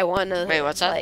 I wanna. Wait, what's that?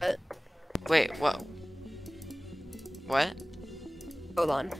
Like, Wait, what? What? hold on.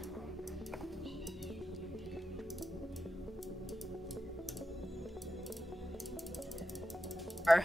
Or-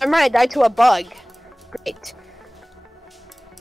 I'm right, I died to a bug. Great.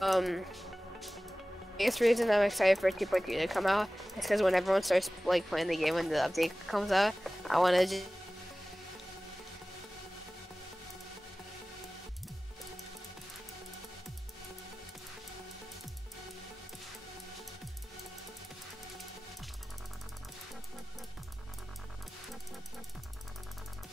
Um, biggest reason I'm excited for 2.3 to come out is because when everyone starts like playing the game when the update comes out, I want to just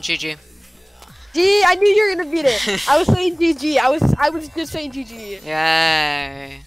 GG. G, I knew you were gonna beat it. I was saying GG. I was I was just saying GG. Yay.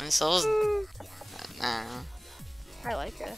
And so was. Nah. I like it.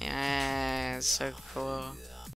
Yeah, it's so cool.